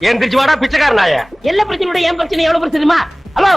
ஏன் திருச்சி வாடா பிச்சைக்கார நாய எல்லா பிரச்சனையோட என் பிரச்சனை எவ்வளவு பிரச்சனை தெரியுமா? ஹலோ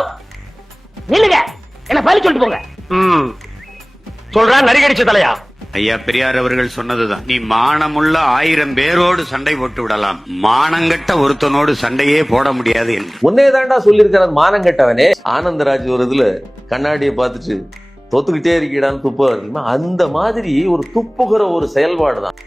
நில்லுங்க. என்ன பதில் சொல்லிட்டு போங்க. ம். சொல்றா நரிகடிச்ச தலையா? ஐயா பெரியார் அவர்கள் சொன்னதுதான். நீ மானமுள்ள ஆயிரம் பேரோடு சண்டை போட்டு விடலாம். மானங்கட்ட ஒருத்தனோடு சண்டையே போட முடியாது என்று. உன்னே தாண்டா சொல்லியிருக்கிறார் மானம் கெட்டவனே ஆனந்தராஜ் ஒரு இதுல கண்ணாடியை பார்த்துட்டு தொத்துக்கிட்டே இருக்கீடான்னு துப்புவார்? அந்த மாதிரி ஒரு துப்புகிற ஒரு செயல்பாடு தான்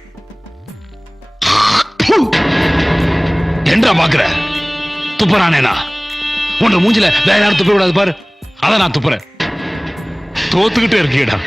என்றா பாக்குற. துப்புறானேனா உன்ற மூஞ்சில வேற யாரும் துப்ப விடாது பாரு. அத நான் துப்புறேன். தோத்துக்கிட்டே இருக்கீடா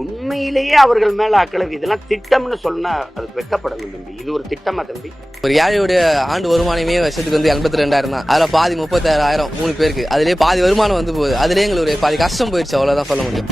உண்மையிலேயே அவர்கள் மேல அக்களை இதெல்லாம் திட்டம்னு சொன்னா அது வெக்கப்படணும் தம்பி. இது ஒரு திட்டமா தம்பி? ஒரு ஏழையுடைய ஆண்டு வருமானமே வருஷத்துக்கு வந்து எண்பத்தி ரெண்டாயிரம் தான். அதுல பாதி முப்பத்தாயிரம் மூணு பேருக்கு. அதுலயே பாதி வருமானம் வந்து போகுது. அதுலயே எங்களுக்கு ஒரு பாதி கஷ்டம் போயிடுச்சு. அவ்வளவுதான் சொல்ல முடியும்.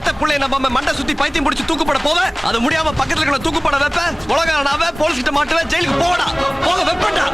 பெத்த புள்ளைய நம்ம மண்டை சுத்தி பைத்தியம் பிடிச்சு தூக்குப்பட போவேன். அது முடியாம பக்கத்துல இருக்கிற தூக்குப்பட வைப்பேன். உலக நாவ போலீஸ் கிட்ட மாட்டுவேன். ஜெயிலுக்கு போடா. போக வைப்பேன்டா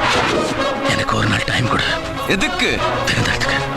எனக்கு ஒரு நாள் டைம் கொடு. எதுக்கு?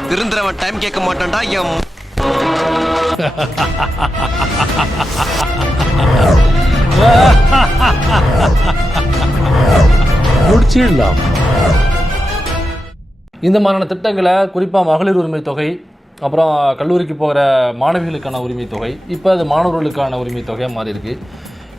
திருந்துறவன் டைம் கேட்க மாட்டான்டா என் முடிச்சிடலாம். இந்த மாதிரியான திட்டங்களை குறிப்பாக மகளிர் உரிமை தொகை அப்புறம் கல்லூரிக்கு போகிற மாணவிகளுக்கான உரிமை தொகை இப்போ அது மாணவர்களுக்கான உரிமை தொகையாக மாறி இருக்கு.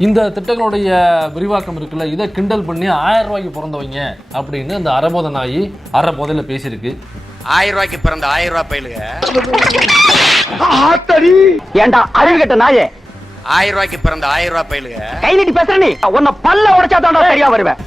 இந்த திட்டங்களுடைய விரிவாக்கம் இருக்குல்ல இதை கிண்டல் பண்ணி ஆயிரம் ரூபாய்க்கு பிறந்தவங்க அப்படின்னு அந்த அறபோத நாயி அரை போதையில் பேசியிருக்கு. ஆயிரம் ரூபாய்க்கு பிறந்த ஆயிரம் ரூபாய் பயிலுக ஏண்டா அறிவு கட்ட நாயே? ஆயிரம் ரூபாய்க்கு பிறந்த ஆயிரம் ரூபாய் பயிலுக கை நீட்டி பேசுற நீ? உன்னை பல்ல உடைச்சா தாண்டா சரியா வருவேன்.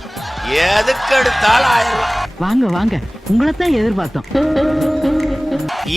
எதுக்கு எடுத்தாலும் ஆயிரம் ரூபாய். வாங்க வாங்க. உங்களை தான் எதிர்பார்த்தோம்.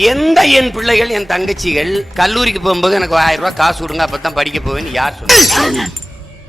எந்த என் பிள்ளைகள் என் தங்கச்சிகள் கல்லூரிக்கு போகும்போது எனக்கு ஆயிரம் ரூபாய் காசு கொடுங்க அப்பதான் படிக்க போவேன்னு யார் சொன்னாங்க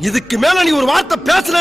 இதுக்கு மேல நீ ஒரு வார்த்தை பேசுன?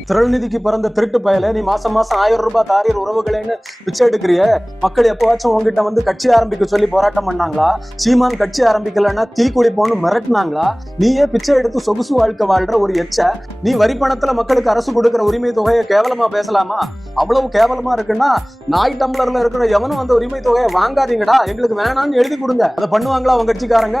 திரள்நிதிக்கு பிறந்த திருட்டு பயல நீ மாசம் மாசம் ஆயிரம் ரூபாய் தாரியர் உறவுகளேன்னு பிச்சை எடுக்கிறிய? மக்கள் எப்பவாச்சும் உங்ககிட்ட வந்து கட்சி ஆரம்பிக்க சொல்லி போராட்டம் பண்ணாங்களா? சீமான் கட்சி ஆரம்பிக்கலன்னா தீக்குடி குளிப்போன்னு மிரட்டினாங்களா? நீயே பிச்சை எடுத்து சொகுசு வாழ்க்கை வாழ்ற ஒரு எச்ச. நீ வரி பணத்துல மக்களுக்கு அரசு கொடுக்கிற உரிமை தொகையை கேவலமா பேசலாமா? அவ்வளவு கேவலமா இருக்குன்னா நாய் டம்ளர்ல இருக்கிற எவனும் அந்த உரிமை தொகையை வாங்காதீங்கடா. எங்களுக்கு வேணாம்னு எழுதி கொடுங்க. அதை பண்ணுவாங்களா உங்க கட்சிக்காரங்க?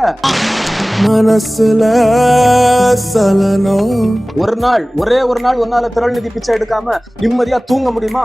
மனசுல சலனம். ஒரு நாள் ஒரே ஒரு நாள் ஒன்னால திரள்நிதி பிச்சை எடுக்காம நிம்மதியா தூங்க முடியுமா?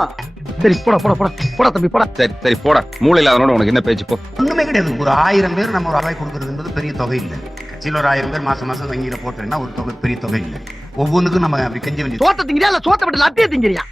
சரி போடா போடா போடா. போடா தம்பி போடா. சரி சரி போட. மூளை இல்லாதனோட உனக்கு என்ன பேச்சு போ. ஒண்ணுமே கிடையாது. ஒரு ஆயிரம் பேர் நம்ம ஒரு ரூபாய் கொடுக்கறதுன்றது பெரிய தொகை இல்லை. கட்சியில் ஒரு ஆயிரம் பேர் மாசம் மாசம் வங்கியில போட்டோம்னா ஒரு தொகை பெரிய தொகை இல்லை. ஒவ்வொன்றுக்கும் நம்ம அப்படி கெஞ்ச வேண்டியது. சோத்த திங்கிறியா? இல்ல சோத்த விட்டு லட்டிய திங்கிறியா?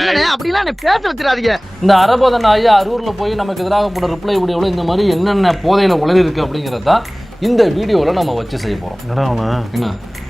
இல்லனே அப்படிலாம் என்ன பேச வச்சிடாதீங்க. இந்த அறபோத நாயி அரூரில் போய் நமக்கு எதிராக போட ரிப்ளை வீடியோவில் இந்த மாதிரி என்னென்ன போதையில் உளறி இருக்கு அப்படிங்கிறது தான் இந்த வீடியோவில் நம்ம வச்சு செய்ய போகிறோம் என்னடா அவன? என்ன?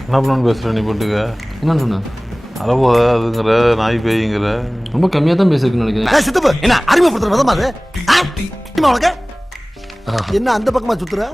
என்ன பண்ணு பேசுற நீ போட்டுக்க? என்னன்னு சொன்னேன் அறபோத அதுங்கிற நாய் பேய்ங்கிற. ரொம்ப கம்மியாக தான் பேசியிருக்குன்னு நினைக்கிறேன். சித்தப்பு என்ன அறிமுகப்படுத்துற விதமா அது என்ன அந்த பக்கமா சுத்துற?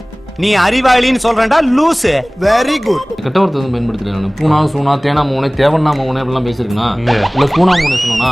நீ அறிவாளின்னு சொல்றேன்டா லூசு. வெரி குட் கெட்ட வார்த்தை எதுவும் பயன்படுத்தல நான் பூனா சூனா தேனா மூனை தேவண்ணா மூனை அப்படிலாம் பேசியிருக்கேனா இல்லையே. இல்லை கூனா மூனை சொன்னா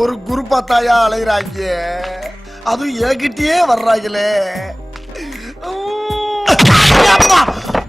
ஒரு குருப்பா தாயா அலைகிறாங்க அதுவும் என்கிட்டயே வர்றாங்களே.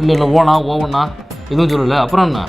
இல்லை இல்லை ஓனா ஓவண்ணா எதுவும் சொல்லல. அப்புறம் என்ன?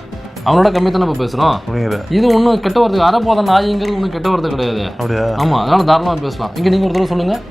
அவனோட கம்மி தானே இப்போ பேசுகிறோம் அப்படிங்கிற இது ஒன்றும் கெட்ட வார்த்தை அறபோத நாய்ங்கிறது ஒன்றும் கெட்ட வார்த்தை கிடையாது. அப்படியா? ஆமாம் அதனால தாராளமாக பேசலாம். இங்கே நீங்கள் ஒரு தடவை சொல்லுங்கள்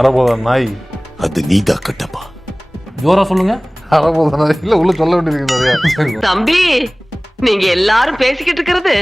அறபோத நாய். அது நீதா கட்டப்பா. ஜோரா சொல்லுங்க. அறபோத நாய். இல்ல உள்ள சொல்ல வேண்டியது நிறைய. தம்பி நீங்க எல்லாரும் பேசிக்கிட்டு இருக்கிறது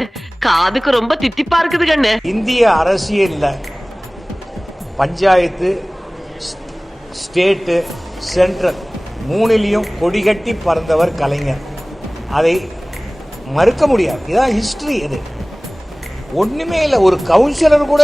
காதுக்கு ரொம்ப தித்திப்பா இருக்குது கண்ணு. இந்திய அரசியல்ல பஞ்சாயத்து ஸ்டேட்டு சென்ட்ரல் மூணிலையும் கொடிகட்டி பறந்தவர் கலைஞர். அதை மறுக்க முடியாது. இதான் ஹிஸ்டரி இது. ஒண்ணுமே இல்லை ஒரு கவுன்சிலர் கூட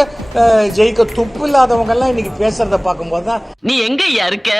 ஜெயிக்க துப்பு இல்லாதவங்க எல்லாம் இன்னைக்கு பேசுறத பார்க்கும்போது தான் நீ எங்க இருக்க?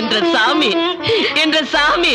என்ற சாமி என்ற சாமி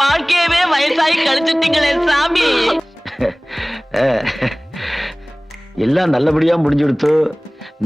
வாழ்க்கையவே வயசாகி கழிச்சிட்டீங்களே சாமி. எல்லாம் நல்லபடியா முடிஞ்சுடுத்து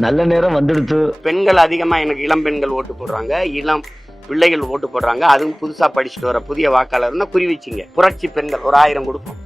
நல்ல நேரம் வந்துடுத்து. பெண்கள் அதிகமா எனக்கு இளம் பெண்கள் ஓட்டு போடுறாங்க. இளம் பிள்ளைகள் ஓட்டு போடுறாங்க. அதுவும் புதுசா படிச்சுட்டு வர புதிய வாக்காளர்னா குறி வச்சிங்க புரட்சி பெண்கள் ஒரு ஆயிரம் கொடுப்போம்.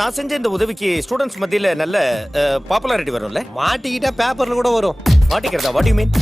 நான் செஞ்ச இந்த உதவிக்கு ஸ்டூடெண்ட்ஸ் மத்தியில நல்ல பாப்புலாரிட்டி வரும்ல? மாட்டிக்கிட்டா பேப்பர்ல கூட வரும். மாட்டிக்கிறதா? வாட் யூ மீன்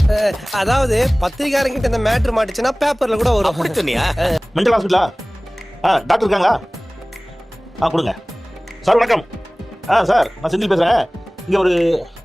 அதாவது பத்திரிகாரங்கிட்ட இந்த மேட்ரு மாட்டுச்சுன்னா பேப்பர்ல கூட வரும். அப்படி சொன்னியா? மென்டல் ஹாஸ்பிட்டலா ஆ? டாக்டர் இருக்காங்களா? ஆ கொடுங்க. சார் வணக்கம். ஆ சார் நான் செந்தில் பேசுகிறேன் இங்கே ஒரு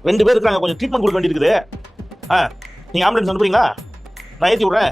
ரெண்டு பேர் இருக்காங்க கொஞ்சம் ட்ரீட்மெண்ட் கொடுக்க வேண்டியிருக்குது. ஆ நீங்கள் ஆம்புலன்ஸ் அனுப்புறீங்களா நான் ஏத்தி விடுறேன்.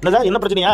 என்னதா என்ன பிரச்சனையா?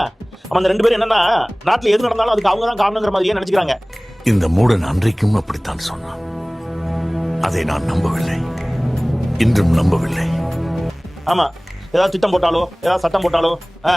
அவன் அந்த ரெண்டு பேரும் என்னன்னா நாட்டுல எது நடந்தாலும் அதுக்கு அவங்க தான் காரணங்கிற மாதிரியே நினைச்சுக்கிறாங்க? இந்த மூடன் அன்றைக்கும் அப்படித்தான் சொன்னான். அதை நான் நம்பவில்லை. இன்றும் நம்பவில்லை. ஆமா. ஏதாவது திட்டம் போட்டாலோ ஏதாவது சட்டம் போட்டாலோ ஆ.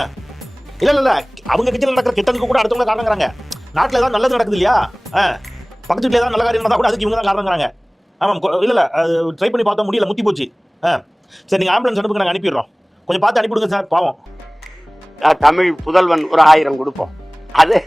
இல்ல இல்ல அவங்க கிட்ட நடக்கிற கெட்டதுக்கு கூட அடுத்தவங்க காரணங்கிறாங்க. நாட்டுல ஏதாவது நல்லது நடக்குது இல்லையா? ஆ. பக்கத்து வீட்டுல ஏதாவது நல்ல காரியம் நடந்தா கூட அதுக்கு இவங்க தான் காரணங்கிறாங்க. ஆமாம் இல்ல இல்ல ட்ரை பண்ணி பார்த்தா முடியல முத்தி போச்சு. ஆ. சரி நீங்க ஆம்புலன்ஸ் அனுப்புங்க நாங்க அனுப்பிடுறோம். கொஞ்சம் பார்த்து அனுப்பிவிடுங்க சார் பாவம். தமிழ் புதல்வன் ஒரு ஆயிரம் கொடுப்போம். அது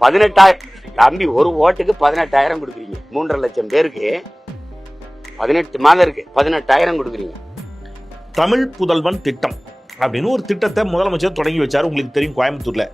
பதினெட்டாயிரம் தம்பி ஒரு ஓட்டுக்கு பதினெட்டாயிரம் கொடுக்குறீங்க. மூன்றரை லட்சம் பேருக்கு பதினெட்டு மாதம் இருக்கு பதினெட்டாயிரம் கொடுக்குறீங்க. தமிழ் புதல்வன் திட்டம் அப்படின்னு ஒரு திட்டத்தை முதலமைச்சர் தொடங்கி வச்சார் உங்களுக்கு தெரியும் கோயம்புத்தூர்ல.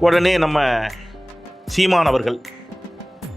உடனே நம்ம சீமான் அவர்கள்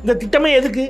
இந்த திட்டமே எதுக்கு?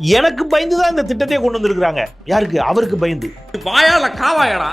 எனக்கு பயந்து தான் இந்த திட்டத்தையே கொண்டு வந்திருக்கிறாங்க. யாருக்கு? அவருக்கு பயந்து. வாயால காவாயாடா?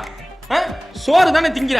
சோறு தானே திங்கிற?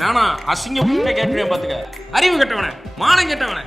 வேணாம் அசிங்க கேட்டுவேன் பாத்துக்க அறிவு கெட்டவனே மானம் கெட்டவனே.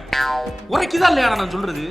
உரைக்குதா இல்லையாடா நான் சொல்றது?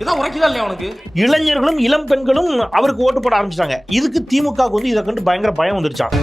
இதான் உரைக்குதா இல்லையா உனக்கு? இளைஞர்களும் இளம் பெண்களும் அவருக்கு ஓட்டு போட ஆரம்பிச்சிட்டாங்க. இதுக்கு திமுகவுக்கு வந்து இதை கண்டு பயங்கர பயம் வந்துருச்சான்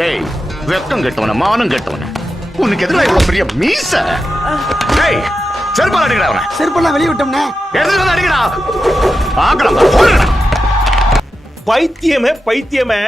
டேய் வெக்கம் கெட்டவன மானம் கெட்டவன. உனக்கு எதிராக இவ்வளவு பெரிய மீச? டேய் செருப்பால் அடிக்கடா அவனை. செருப்பெல்லாம் வெளியே விட்டோம்னே. எடுத்து வந்து அடிக்கடா. ஆக்கலாம் பைத்தியமே பைத்தியமே.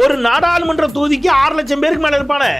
ஒரு நாடாளுமன்ற தொகுதிக்கு ஆறு லட்சம் பேருக்கு மேல இருப்பானே.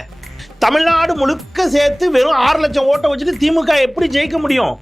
தமிழ்நாடு முழுக்க சேர்த்து வெறும் ஆறு லட்சம் ஓட்டை வச்சுட்டு திமுக எப்படி ஜெயிக்க முடியும்?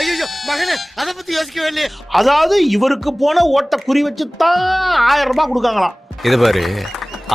ஐயோ மகனே அதை பத்தி யோசிக்கவே இல்லையே. அதாவது இவருக்கு போன ஓட்டை குறி வச்சு தான் ஆயிரம் ரூபாய் கொடுக்காங்களாம். இது பாரு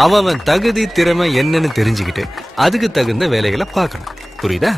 அவன் தகுதி திறமை என்னன்னு தெரிஞ்சுக்கிட்டு அதுக்கு தகுந்த வேலைகளை பார்க்கணும். புரியுதா.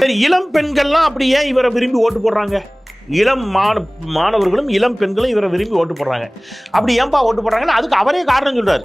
சரி இளம் பெண்கள்லாம் அப்படி ஏன் இவரை விரும்பி ஓட்டு போடுறாங்க? இளம் மாண மாணவர்களும் இளம் பெண்களும் இவரை விரும்பி ஓட்டு போடுறாங்க. அப்படி ஏன்பா ஓட்டு போடுறாங்கன்னா அதுக்கு அவரே காரணம் சொல்றாரு.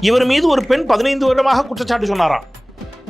இவர் மீது ஒரு பெண் பதினைந்து வருடமாக குற்றச்சாட்டு சொன்னாராம்.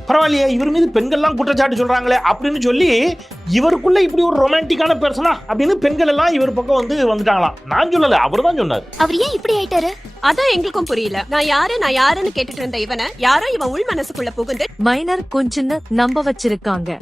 பரவாயில்லையே இவர் மீது பெண்கள்லாம் குற்றச்சாட்டு சொல்றாங்களே அப்படின்னு சொல்லி இவருக்குள்ள இப்படி ஒரு ரொமான்டிக்கான பெர்சனா அப்படின்னு பெண்கள் எல்லாம் இவர் பக்கம் வந்து வந்துட்டாங்களாம். நான் சொல்லல அவர் தான் சொன்னார். அவர் ஏன் இப்படி ஆயிட்டாரு? அதான் எங்களுக்கும் புரியல. நான் யாரு நான் யாருன்னு கேட்டுட்டு இருந்த இவனை யாரோ இவன் உள் மனசுக்குள்ள புகுந்து மைனர் கொஞ்சன்னு நம்ப வச்சிருக்காங்க.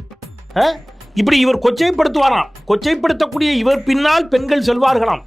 ஆ? இப்படி இவர் கொச்சைப்படுத்துவாராம். கொச்சைப்படுத்தக்கூடிய இவர் பின்னால் பெண்கள் செல்வார்களாம்.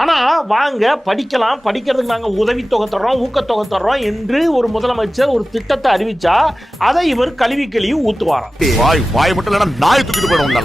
ஆனா வாங்க படிக்கலாம். படிக்கிறதுக்கு நாங்க உதவித்தொகை தர்றோம் ஊக்கத்தொகை தர்றோம் என்று ஒரு முதலமைச்சர் ஒரு திட்டத்தை அறிவிச்சா அதை இவர் கல்வி கழிவு ஊத்துவாராம். வாய் வாய் மட்டும் இல்லைன்னா நாய் தூக்கிட்டு போயிடும்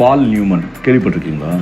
பால் நியூமன் கேள்விப்பட்டிருக்கீங்களா?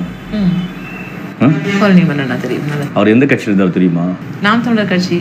தெரியும்? அவர் எந்த கட்சியில் இருந்தார் தெரியுமா? நாம் தமிழர் கட்சி.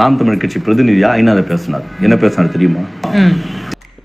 நாம் தமிழ் கட்சி பிரதிநிதியா? ஐநாத பேசினார். என்ன பேசினார் தெரியுமா?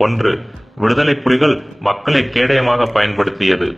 ஒன்று விடுதலை புலிகள் மக்களை கேடயமாக பயன்படுத்தியது.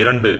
இரண்டு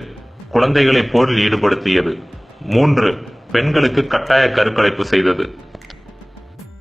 குழந்தைகளை போரில் ஈடுபடுத்தியது. மூன்று பெண்களுக்கு கட்டாய கருக்கலைப்பு செய்தது.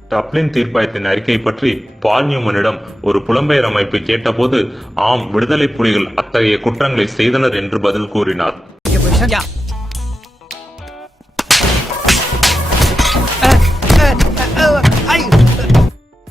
டப்ளின் தீர்ப்பாயத்தின் அறிக்கை பற்றி பால் நியூமனிடம் ஒரு புலம்பெயர் அமைப்பு கேட்டபோது ஆம் விடுதலை புலிகள் அத்தகைய குற்றங்களை செய்தனர் என்று பதில் கூறினார்.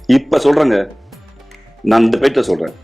இப்ப சொல்றேங்க. நான் இந்த பேட்ட சொல்றேன்.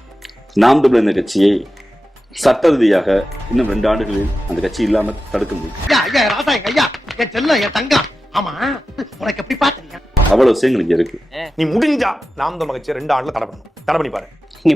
நாம் தமிழர் கட்சியை சட்ட ரீதியாக இன்னும் ரெண்டு ஆண்டுகளில் அந்த கட்சி இல்லாம தடுக்க முடியும். அவ்வளவு விஷயங்கள் இங்க இருக்கு. நீ முடிஞ்சா நாம் தமிழ் கட்சி ரெண்டு ஆண்டுல தடை பண்ணணும். தடை பண்ணி பாரு.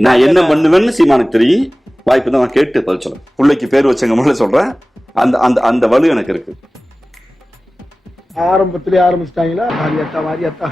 நான் என்ன பண்ணுவேன்னு சீமானுக்கு தெரியும். வாய்ப்பு தான் நான் கேட்டு பதில் சொல்றேன். பிள்ளைக்கு பேர் வச்சவங்க முதல்ல சொல்றேன். அந்த அந்த அந்த வலு எனக்கு இருக்கு. ஆரம்பத்திலே ஆரம்பிச்சிட்டாங்களா? வாரியாத்தா வாரியாத்தா.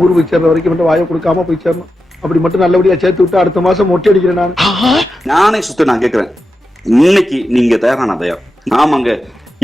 ஊருக்கு சேர்ற வரைக்கும் மட்டும் வாயை கொடுக்காம போய் சேரணும். அப்படி மட்டும் நல்லபடியா சேர்த்து விட்டு அடுத்த மாசம் மொட்டை அடிக்கிறேன் நான். நானே சுத்த நான் கேட்கிறேன் இன்னைக்கு நீங்க தயாரா. நான் தயார் ஆமாங்க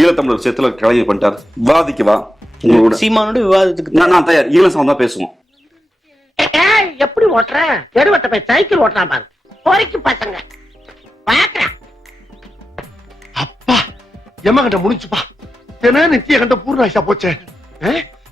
ஈழத்தமிழர் விஷயத்துல கலைஞர் பண்ணிட்டார். விவாதிக்க வா. உங்களோட சீமானோட விவாதத்துக்கு நான் நான் தயார். ஈழ சம்பந்தம் பேசுவோம். ஏய், எப்படி ஓட்டுறேன் தெருவட்ட போய் சைக்கிள் ஓட்டுறான் பாரு. பொறைக்கு பசங்க. பாக்குறேன் எம்ம கண்ட முடிஞ்சுப்பா. ஏன்னா நித்திய கண்ட பூர்ணாயிஷா போச்சே?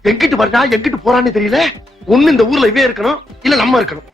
எங்கிட்டு வர்றா எங்கிட்டு போறான்னு தெரியல. ஒண்ணு இந்த ஊர்ல இவே இருக்கணும் இல்ல நம்ம இருக்கணும்.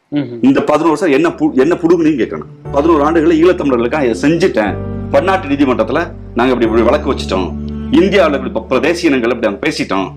இந்த பதினோரு வருஷம் என்ன என்ன புடுங்குனீங்க கேட்கணும் பதினோரு ஆண்டுகளை ஈழத்தமிழர்களுக்காக இதை செஞ்சுட்டேன். பன்னாட்டு நீதிமன்றத்துல நாங்க இப்படி இப்படி வழக்கு வச்சுட்டோம். இந்தியாவுல இப்படி ப- பிரதேச இனங்கள் இப்படி நாங்க பேசிட்டோம்.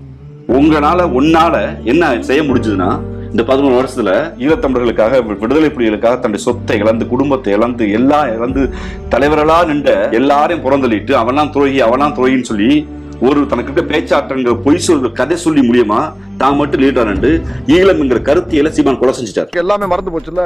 உங்களால உன்னால என்ன செய்ய முடிஞ்சதுன்னா இந்த பதினோரு வருஷத்துல ஈழத்தமிழர்களுக்காக விடுதலை புலிகளுக்காக தன்னுடைய சொத்தை இழந்து குடும்பத்தை இழந்து எல்லாம் இழந்து தலைவர்களா நின்ற எல்லாரையும் புறந்தள்ளிட்டு அவன்லாம் துரோகி அவன்லாம் துரோகின்னு சொல்லி ஒரு தனக்கு இருக்க பேச்சாற்றங்கிற பொய் சொல் கதை சொல்லி முடியுமா தான் மட்டும் லீடர் நின்று ஈழம்ங்கிற கருத்தியல சீமான் கொலை செஞ்சுட்டார். எல்லாமே மறந்து போச்சுல்ல?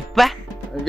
இப்ப?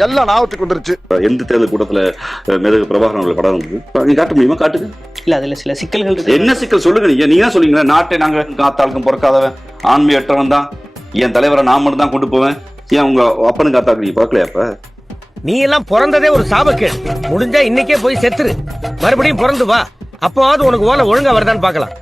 எல்லாம் ஞாபகத்துக்கு வந்துருச்சு. எந்த தேர்தல் கூட்டத்துல மேதகு பிரபாகரன் அவர்கள் படம் வந்தது? நீங்க காட்ட முடியுமா? காட்டுங்க. இல்ல அதுல சில சிக்கல்கள் என்ன சிக்கல்? சொல்லுங்க நீங்க நீங்க தான் சொல்லுவீங்களா? நாட்டை நாங்க காத்தாளுக்கும் பிறக்காதவன். ஆண்மையற்றவன் தான். என் தலைவரை நான் மட்டும் தான் கொண்டு போவேன். ஏன் உங்க அப்பனுக்கு காத்தாக்கு நீங்க பார்க்கலையா அப்ப நீ எல்லாம் பிறந்ததே ஒரு சாபக்கேடு. முடிஞ்சா இன்னைக்கே போய் செத்துரு. மறுபடியும் பிறந்து வா. அப்போவாவது உனக்கு ஓலை ஒழுங்கா வருதான்னு பார்க்கலாம்.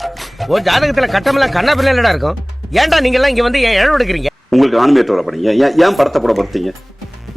ஓ ஜாதகத்துல கட்டமெல்லாம் கண்ணா பிள்ளை இருக்கும். ஏன்டா நீங்க எல்லாம் இங்க வந்து ஏன் இழவு எடுக்கிறீங்க? உங்களுக்கு ஆண்மையற்றவரை பண்ணீங்க ஏன் ஏன் படத்தை போட படுத்தீங்க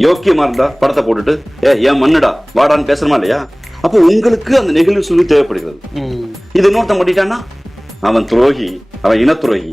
யோக்கியமா இருந்தா படத்தை போட்டுட்டு ஏ ஏன் மண்ணுடா? வாடான்னு பேசணுமா இல்லையா? அப்போ உங்களுக்கு அந்த நெகிழ்வு சுழி தேவைப்படுகிறது. இது இன்னொருத்தன் பண்ணிட்டான்னா அவன் துரோகி அவன் இன துரோகி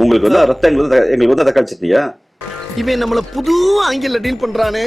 உங்களுக்கு வந்து ரத்தம் எங்களுக்கு வந்து எங்களுக்கு வந்து தக்காளி சட்னியா? இவன் நம்மள புது ஆங்கில டீல் பண்றானே.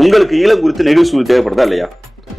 உங்களுக்கு ஈழம் குறித்து நெகிழ்வு சுழி தேவைப்படுதா இல்லையா?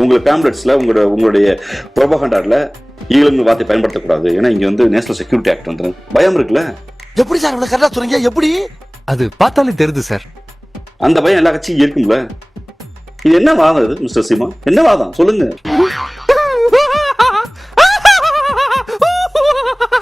உங்களுக்கு பேம்லெட்ஸ்ல உங்களோட உங்களுடைய ப்ரோபகண்டாட்ல ஈழம்னு வார்த்தை பயன்படுத்தக்கூடாது. ஏன்னா இங்க வந்து நேஷனல் செக்யூரிட்டி ஆக்ட் வந்து பயம் இருக்குல்ல? எப்படி சார் இவ்வளவு கரெக்டா சொல்றீங்க எப்படி? அது பார்த்தாலே தெரியுது சார். அந்த பயம் எல்லா கட்சியும் இருக்கும்ல இது என்ன வாதம் இது மிஸ்டர் சீமா? என்ன வாதம்? சொல்லுங்க.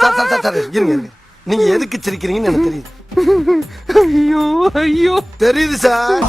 சார் சார் சார் சார் இருங்க இருங்க. நீங்க எதுக்கு சிரிக்கிறீங்கன்னு எனக்கு தெரியுது. ஐயோ ஐயோ. தெரியுது சார்.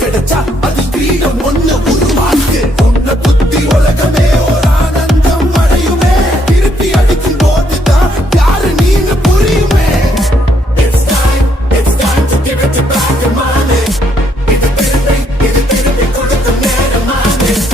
கிடைச்சா அது கிரீடம் ஒண்ணு உருவாக்கு. உன்னை புத்தி உலகமே ஒரு